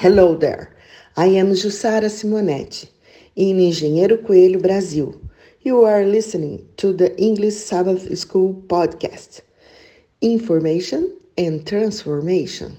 Hello there. I am Jussara Simonetti in Engenheiro Coelho, Brazil. You are listening to the English Sabbath School podcast. Information and transformation.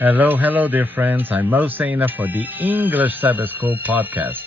Hello, hello, dear friends. I'm Mo for the English Sabbath School podcast.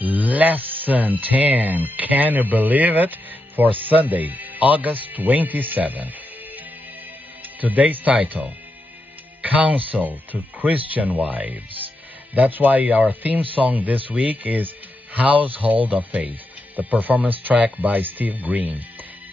Lesson 10. Can you believe it? For Sunday, August 27th. Today's title, Counsel to Christian Wives. That's why our theme song this week is Household of Faith, the performance track by Steve Green.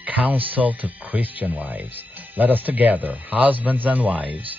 Counsel to Christian Wives. Let us together, husbands and wives,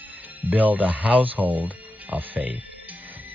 build a household of faith.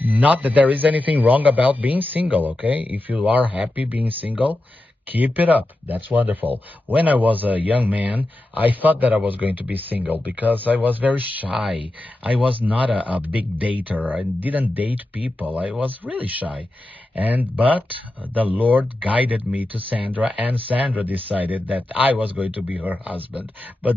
Not that there is anything wrong about being single, okay? If you are happy being single, keep it up. That's wonderful. When I was a young man, I thought that I was going to be single because I was very shy. I was not a, a big dater. I didn't date people. I was really shy. And, but the Lord guided me to Sandra and Sandra decided that I was going to be her husband. But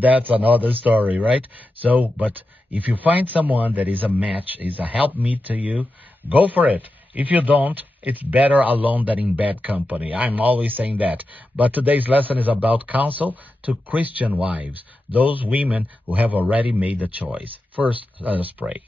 that's another story, right? So, but if you find someone that is a match, is a helpmeet to you, go for it. If you don't, it's better alone than in bad company. I'm always saying that. But today's lesson is about counsel to Christian wives, those women who have already made the choice. First, let us pray.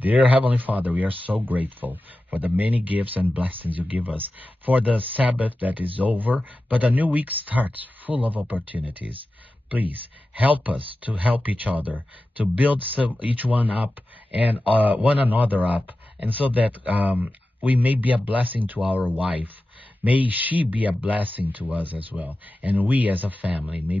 Dear Heavenly Father, we are so grateful for the many gifts and blessings you give us, for the Sabbath that is over, but a new week starts full of opportunities. Please help us to help each other, to build some, each one up and uh, one another up, and so that um, we may be a blessing to our wife. May she be a blessing to us as well. And we as a family may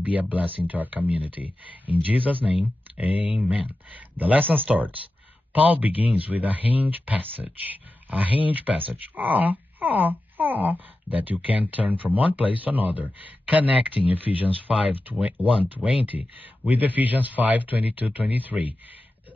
be a blessing to our community. In Jesus' name, amen. The lesson starts. Paul begins with a hinge passage. A hinge passage. Oh, oh, oh, that you can turn from one place to another, connecting Ephesians 5, 1, 20 with Ephesians 5, 22, 23.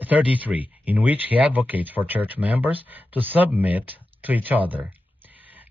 33, in which he advocates for church members to submit to each other.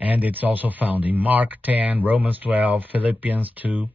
And it's also found in Mark 10, Romans 12, Philippians 2.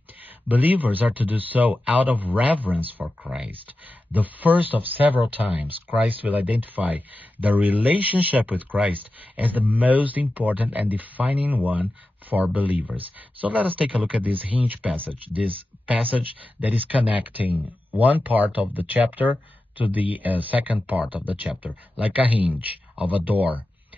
Believers are to do so out of reverence for Christ. The first of several times Christ will identify the relationship with Christ as the most important and defining one for believers. So let us take a look at this hinge passage, this passage that is connecting one part of the chapter to the uh, second part of the chapter, like a hinge of a door.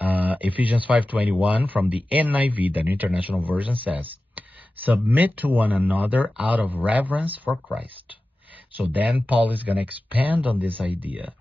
Uh, Ephesians 5.21 from the NIV, the International Version says, Submit to one another out of reverence for Christ. So then Paul is going to expand on this idea.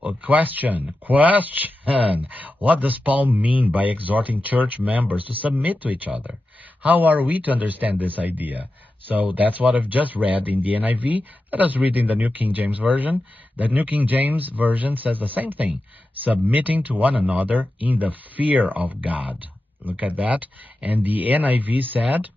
Question, question. What does Paul mean by exhorting church members to submit to each other? How are we to understand this idea? So that's what I've just read in the NIV. Let us read in the New King James Version. The New King James Version says the same thing. Submitting to one another in the fear of God. Look at that. And the NIV said,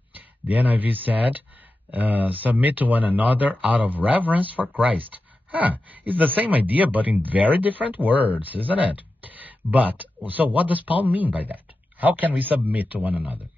the NIV said, uh, submit to one another out of reverence for Christ. Huh. It's the same idea, but in very different words, isn't it? But, so what does Paul mean by that? How can we submit to one another?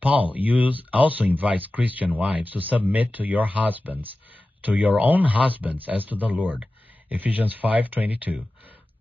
Paul use, also invites Christian wives to submit to your husbands, to your own husbands as to the Lord. Ephesians 5:22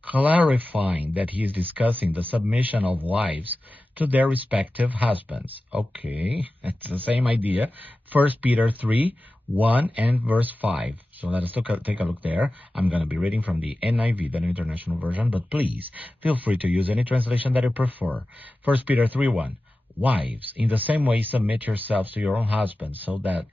clarifying that he is discussing the submission of wives to their respective husbands. Okay, it's the same idea. First Peter 3, 1 and verse 5. So let us a, take a look there. I'm going to be reading from the NIV, the New International Version, but please feel free to use any translation that you prefer. First Peter 3, 1. Wives, in the same way submit yourselves to your own husbands, so that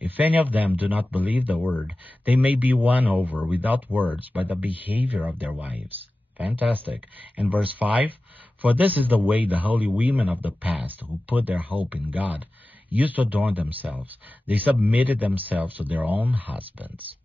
if any of them do not believe the word, they may be won over without words by the behavior of their wives. Fantastic. And verse 5, For this is the way the holy women of the past, who put their hope in God, used to adorn themselves. They submitted themselves to their own husbands.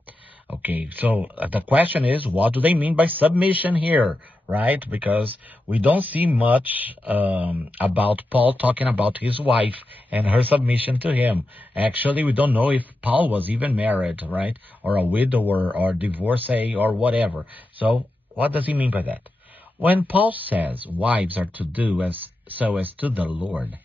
Okay, so the question is, what do they mean by submission here, right? Because we don't see much um, about Paul talking about his wife and her submission to him. Actually, we don't know if Paul was even married, right? Or a widower or divorcee or whatever. So what does he mean by that? When Paul says wives are to do as so as to the Lord,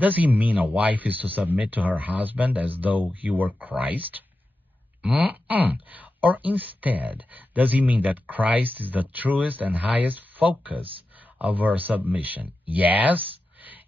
Does he mean a wife is to submit to her husband as though he were Christ? Mm-mm. Or instead, does he mean that Christ is the truest and highest focus of her submission? Yes.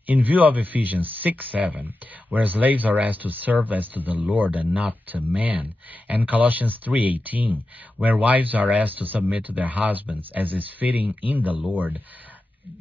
In view of Ephesians 6, 7, where slaves are asked to serve as to the Lord and not to man, and Colossians 3, 18, where wives are asked to submit to their husbands as is fitting in the Lord,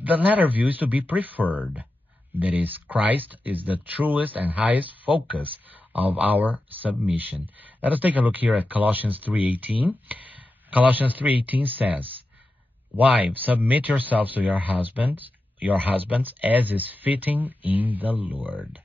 the latter view is to be preferred. That is, Christ is the truest and highest focus of our submission. Let us take a look here at Colossians 3:18. Colossians 3:18 says, "Wives, submit yourselves to your husbands, your husbands as is fitting in the Lord."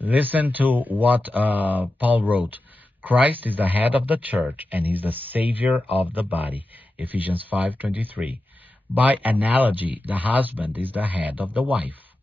Listen to what uh, Paul wrote. Christ is the head of the church and he's the savior of the body. Ephesians 5:23. By analogy, the husband is the head of the wife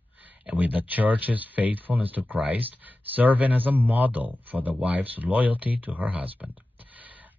with the church's faithfulness to Christ serving as a model for the wife's loyalty to her husband.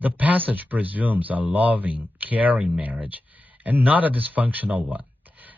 The passage presumes a loving, caring marriage and not a dysfunctional one.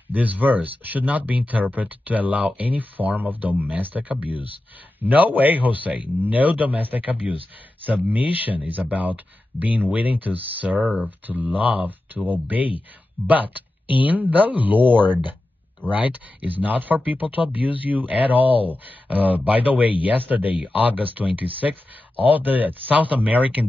This verse should not be interpreted to allow any form of domestic abuse. No way, Jose. No domestic abuse. Submission is about being willing to serve, to love, to obey, but in the Lord right? It's not for people to abuse you at all. Uh, by the way, yesterday, August 26th, all the South American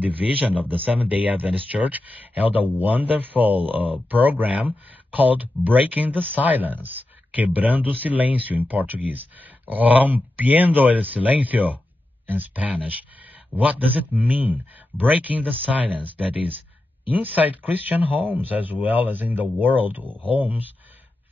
division of the Seventh Day Adventist Church held a wonderful uh, program called Breaking the Silence, Quebrando Silêncio in Portuguese, Rompiendo el Silencio in Spanish. What does it mean? Breaking the silence that is inside Christian homes as well as in the world homes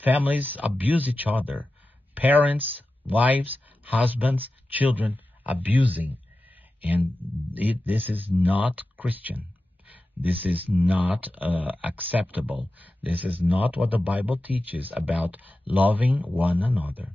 Families abuse each other. Parents, wives, husbands, children abusing. And it, this is not Christian. This is not uh, acceptable. This is not what the Bible teaches about loving one another.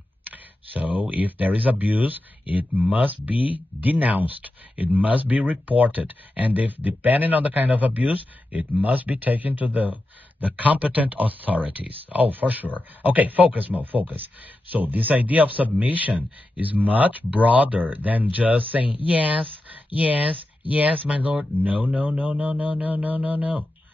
So if there is abuse, it must be denounced. It must be reported. And if depending on the kind of abuse, it must be taken to the, the competent authorities. Oh, for sure. Okay, focus Mo, focus. So this idea of submission is much broader than just saying, yes, yes, yes, my Lord. No, no, no, no, no, no, no, no, no.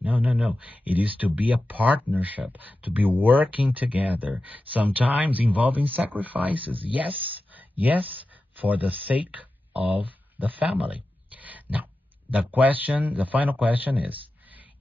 No, no, no. It is to be a partnership, to be working together, sometimes involving sacrifices. Yes, yes, for the sake of the family. Now, the question, the final question is,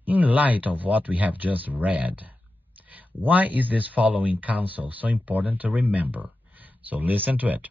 in light of what we have just read, why is this following counsel so important to remember? So listen to it.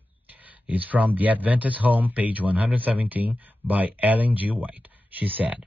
It's from the Adventist Home, page 117 by Ellen G. White. She said,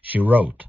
she wrote,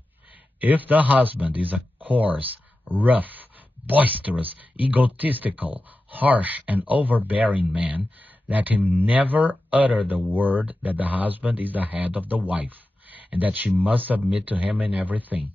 if the husband is a coarse, rough, boisterous, egotistical, harsh, and overbearing man, let him never utter the word that the husband is the head of the wife, and that she must submit to him in everything.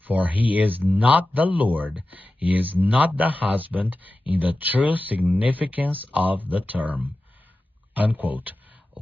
For he is not the Lord, he is not the husband in the true significance of the term. Unquote.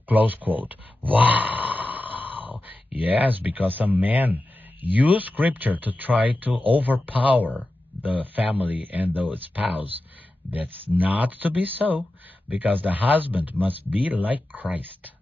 Close quote. Wow! Yes, because a man use scripture to try to overpower the family and the spouse. That's not to be so, because the husband must be like Christ.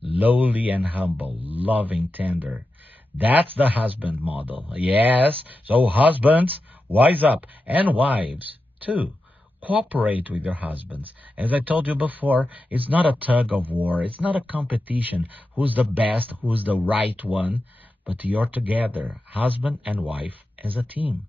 Lowly and humble, loving, tender. That's the husband model. Yes. So husbands, wise up. And wives, too. Cooperate with your husbands. As I told you before, it's not a tug of war. It's not a competition. Who's the best? Who's the right one? But you're together, husband and wife, as a team,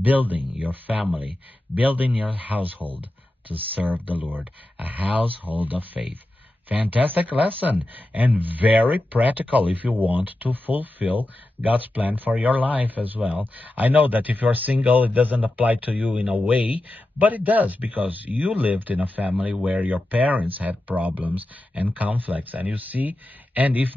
building your family, building your household to serve the Lord, a household of faith. Fantastic lesson and very practical if you want to fulfill God's plan for your life as well. I know that if you're single, it doesn't apply to you in a way, but it does because you lived in a family where your parents had problems and conflicts and you see, and if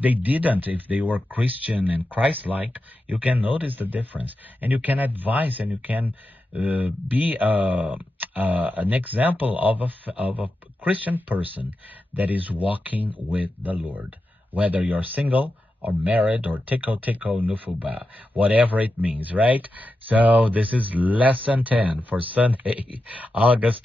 they didn't, if they were Christian and Christ-like, you can notice the difference and you can advise and you can uh, be uh, uh, an example of a, of a Christian person that is walking with the Lord. Whether you're single or married or tiko tiko nufuba, whatever it means, right? So this is lesson 10 for Sunday, August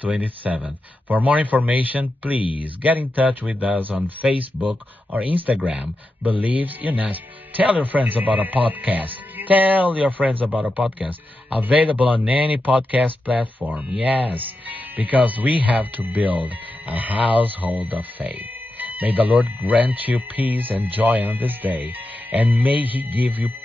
27th. For more information, please get in touch with us on Facebook or Instagram, Believes UNASP. Tell your friends about a podcast. Tell your friends about a podcast available on any podcast platform. Yes, because we have to build a household of faith. May the Lord grant you peace and joy on this day, and may He give you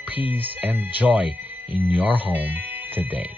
peace and joy in your home today.